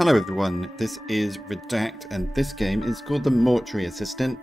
Hello everyone, this is Redact and this game is called the Mortuary Assistant.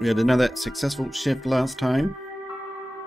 We had another successful shift last time,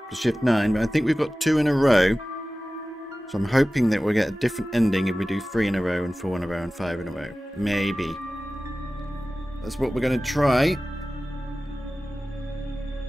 to shift 9, but I think we've got two in a row. So I'm hoping that we'll get a different ending if we do three in a row and four in a row and five in a row. Maybe. That's what we're going to try.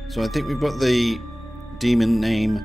So I think we've got the demon name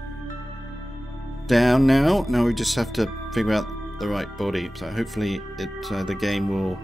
down now. Now we just have to figure out the right body. So hopefully it uh, the game will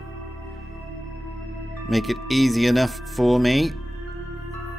make it easy enough for me.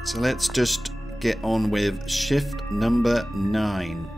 So let's just get on with shift number nine.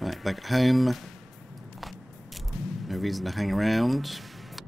Right, back at home. No reason to hang around.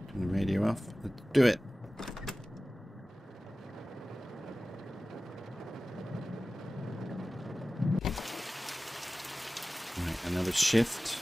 Turn the radio off. Let's do it. Shift.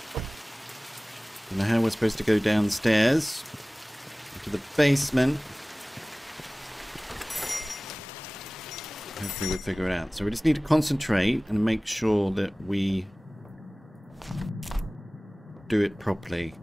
Don't know how we're supposed to go downstairs. To the basement. Hopefully we'll figure it out. So we just need to concentrate and make sure that we do it properly.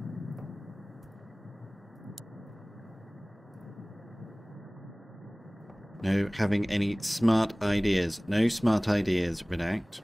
No having any smart ideas. No smart ideas, Redact.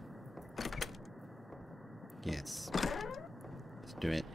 Yes. Let's do it.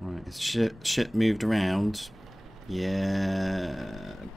Right, is shit, shit moved around? Yeah,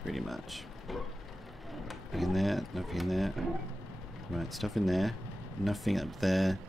pretty much. In there, nothing in there. Right, stuff in there. Nothing up there.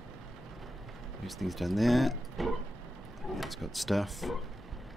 There's things down there. It's got stuff.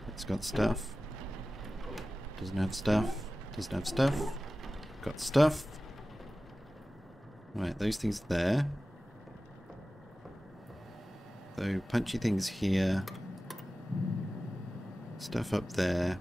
It's got stuff. Doesn't have stuff. Doesn't have stuff. Got stuff. Right, those things there. So punchy things here. Stuff up there.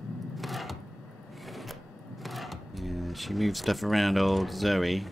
Yeah, she moves stuff around old Zoe.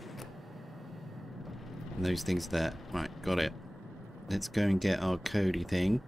And those things there. Right, got it. Let's go and get our Cody thing.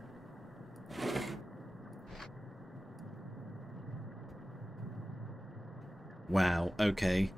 Wow, okay.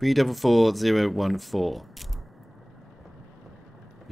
344014.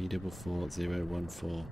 344014.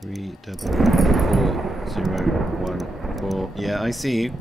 Three double four zero one four. Yeah, I see you.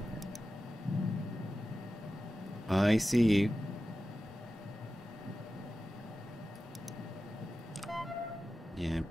I see you. Yeah.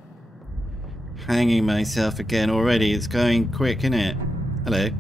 Hanging myself again already. It's going quick, isn't it? Hello.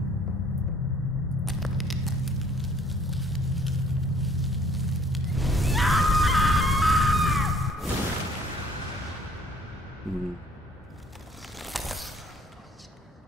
Hmm.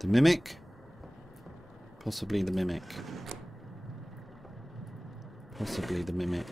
The Mimic? Possibly the Mimic. Possibly the Mimic.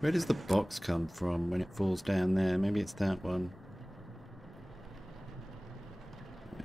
Where does the box come from when it falls down there? Maybe it's that one.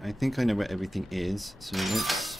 I think I know where everything is, so let's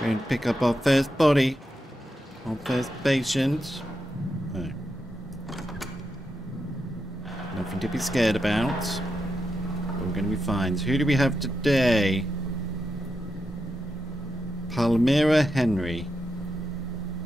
go and pick up our first body. Our first patient. Oh. Nothing to be scared about. We're going to be fine. So who do we have today? Palmyra Henry.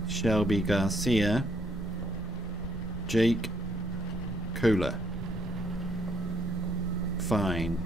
Shelby Garcia. Jake Kohler. Fine.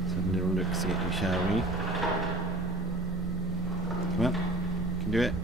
Let's have a little look see it, shall we? Come on. Can do it.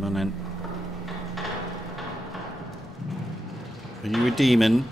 Come on then. Are you a demon?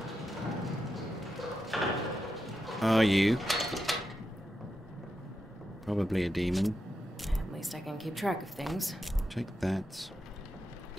Are you? Probably a demon. At least I can keep track of things. Take that.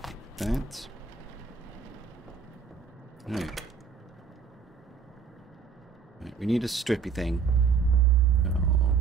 Take that. No. Right, we need a strippy thing. Oh,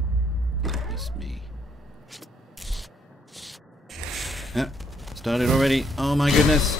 goodness me. Yep, started already. Oh my goodness.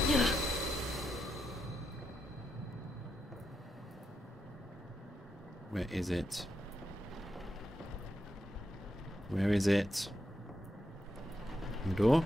Where is it? Where is it? The door?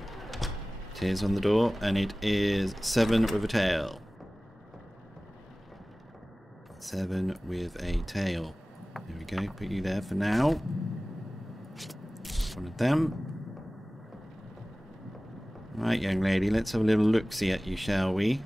It is on the door, and it is seven with a tail. Seven with a tail. There we go. Put you there for now. One of them. Right, young lady, let's have a little look-see at you, shall we?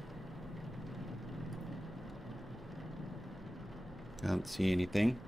Can't see anything.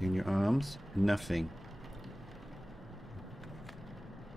In your arms? Nothing.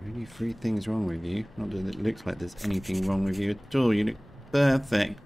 Only three things wrong with you. Not that it looks like there's anything wrong with you at all. You look perfect.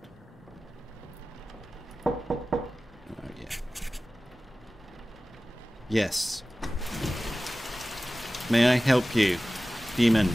Oh, yeah. Yes. May I help you, demon?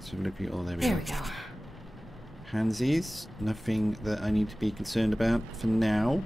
So look at oh, there we There we go. Handsies, nothing that I need to be concerned about for now.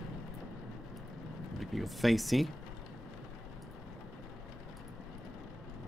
Look at your facey.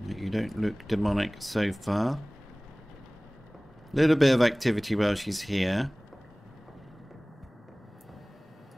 You don't look demonic so far. Little bit of activity while she's here.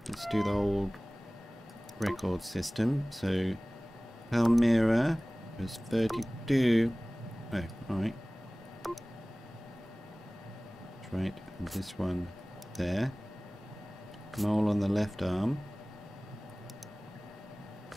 Let's do the old record system. So, Palmyra was 32. Oh, alright. Right. This one there. Mole on the left arm.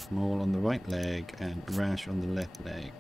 Mole on the right leg and rash on the left leg.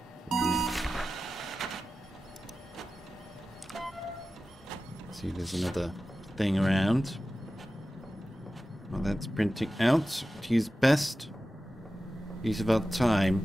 See, there's another thing around. Well, that's printing out. To use best use about time.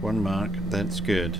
One mark, that's good.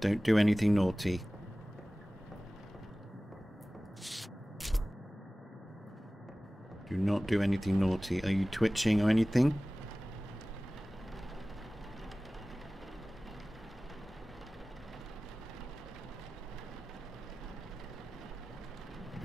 Don't do anything naughty. Do not do anything naughty. Are you twitching or anything?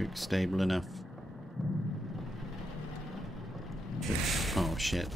Look stable enough. Oh shit.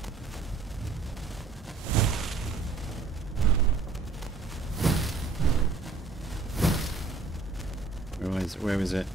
Where is, where is it?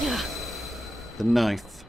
Yeah. The knife.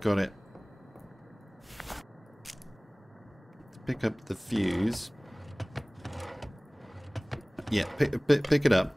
Got it. Pick up the fuse. Yeah, pick, pick, pick it up.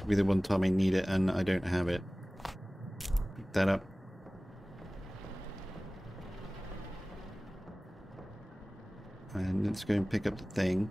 Be the one time I need it and I don't have it. Pick that up. And let's go and pick up the thing.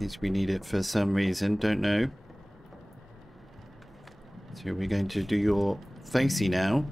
In case we need it for some reason, don't know. So we're going to do your facey now.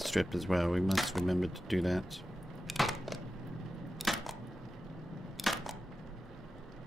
A strip as well, we must remember to do that.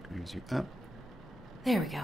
Brings you up. There we go.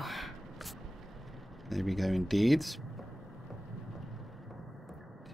There we go indeed. So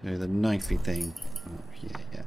the knifey thing. Oh, yeah, yeah.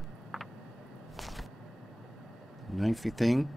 Knifey thing.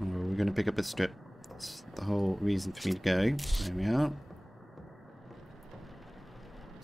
Oh, we're going to pick up a strip. That's the whole reason for me to go. There we are.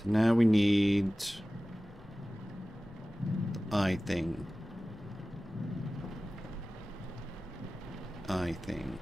So now we need the eye thing. Eye thing.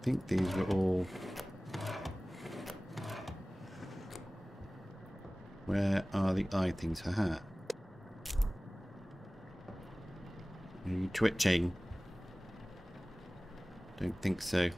I think these were all... Where are the eye things? Haha. Are you twitching? Don't think so. Let's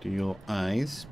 do your eyes.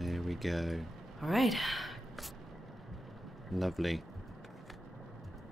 There we go. All right. Lovely.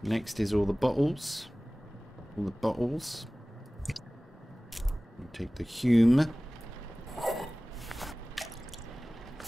Next is all the bottles. All the bottles. We'll take the Hume.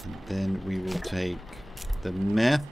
And then we will take the meth.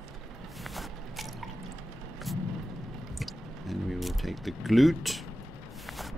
And we will take the glute.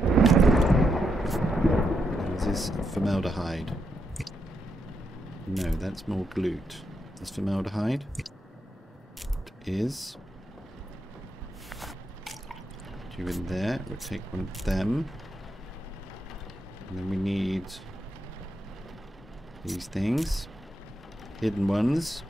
And is formaldehyde? No, that's more glute. That's formaldehyde. It is. Two in there. We'll take one of them. And then we need these things. Hidden ones.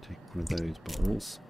Take one of those bottles.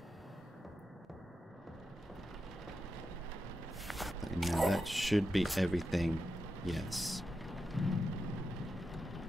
Put in there. That should be everything. Yes.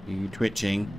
Are you twitching?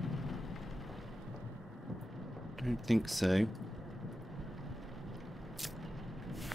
Don't think so.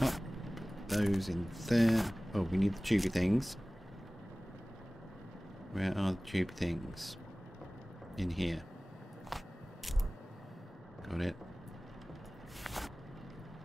Oh, those in there. Oh, we need the tubey things. Where are the tube things? In here. Got it.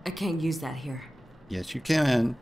I can't use that here. Yes, you can.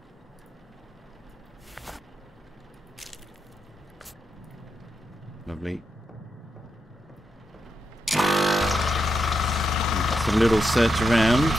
Lovely. A little search around.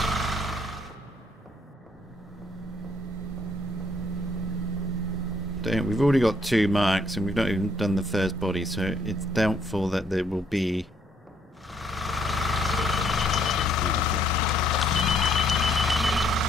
Don't, we've already got two marks and we've not even done the first body, so it's doubtful that there will be...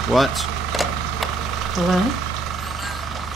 What? Hello?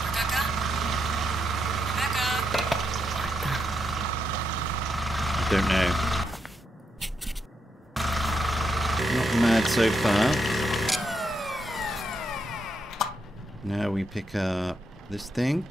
Rebecca? Rebecca? I don't know. Not mad so far. Now we pick up this thing.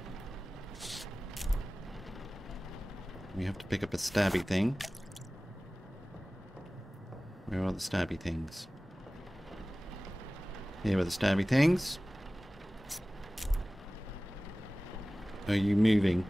We have to pick up a stabby thing. Where are the stabby things? Here are the stabby things. Are you moving?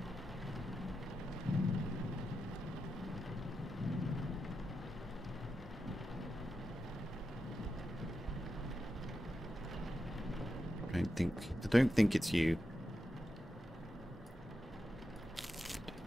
Think I don't think it's you.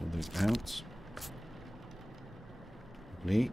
All those out. Lovely.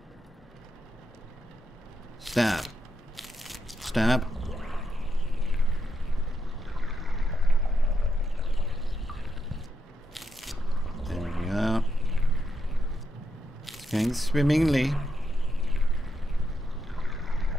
Stab. Stab. There we are. It's going swimmingly.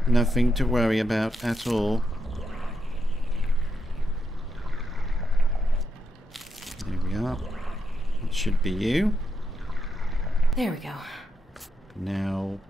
Nothing to worry about at all. There we are. It should be you. There we go. Now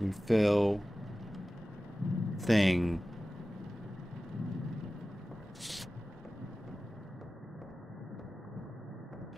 we fill thing.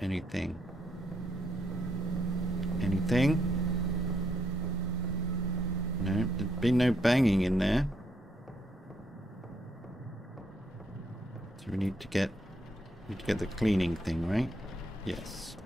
Anything. Anything? No, there'd be no banging in there. So we need to get need to get the cleaning thing, right? Yes.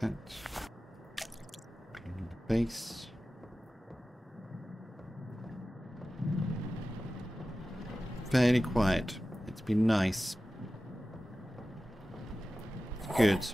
That. Base. Fairly quiet. It's been nice. Good.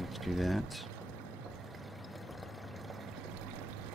Let's do that.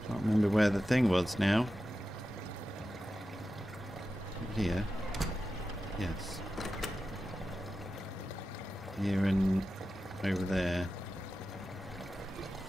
Can't remember where the thing was now. Here. Yes. Here and over there.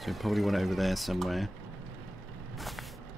So probably one over there somewhere.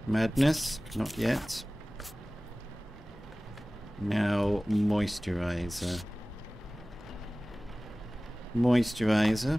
Madness? Not yet. Now moisturizer. Moisturizer.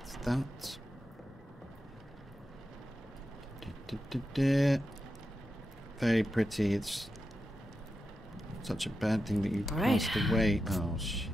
What's that? Very pretty. It's such a bad thing that you All right. passed away. Oh shit.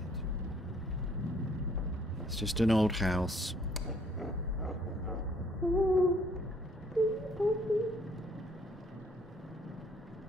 It's just an old house.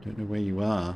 Don't know where you are.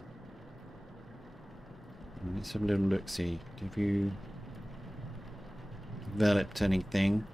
Let's have a little look see. Have you developed anything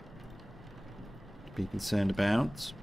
to be concerned about?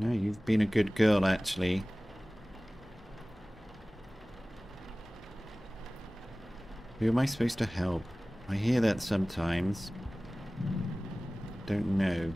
No, you've been a good girl actually. Who am I supposed to help? I hear that sometimes. Don't know.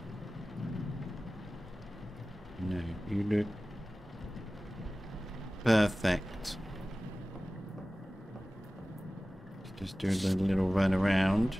No, you look perfect. Just do a little, little run around.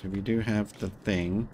So we do have the thing.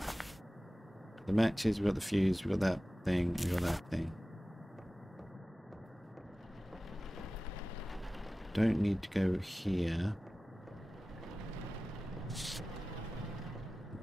The matches, we've got the fuse, we've got that thing, we've got that thing. Don't need to go here.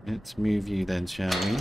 Let's move you then, shall we?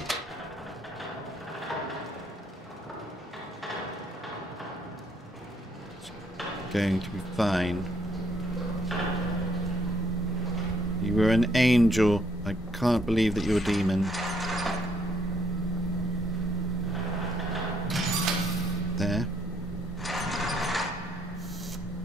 It's going to be fine. You were an angel. I can't believe that you're a demon. There.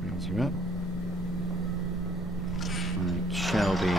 Brings you up. Right, Shelby.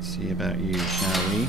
See about you, shall we?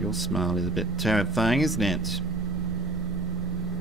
Your smile is a bit terrifying, isn't it?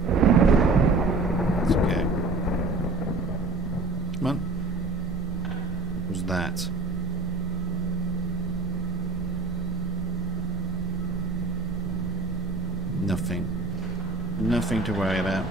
Let's go. Come on. What was that? Nothing. Nothing to worry about.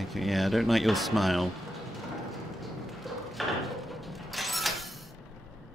Okay, yeah, I don't like your smile.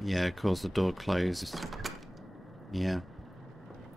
Yeah, of course the door closed. Yeah.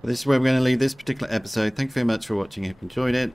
Well, this is where we're going to leave this particular episode. Thank you very much for watching. If you enjoyed it,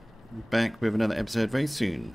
back with another episode very soon.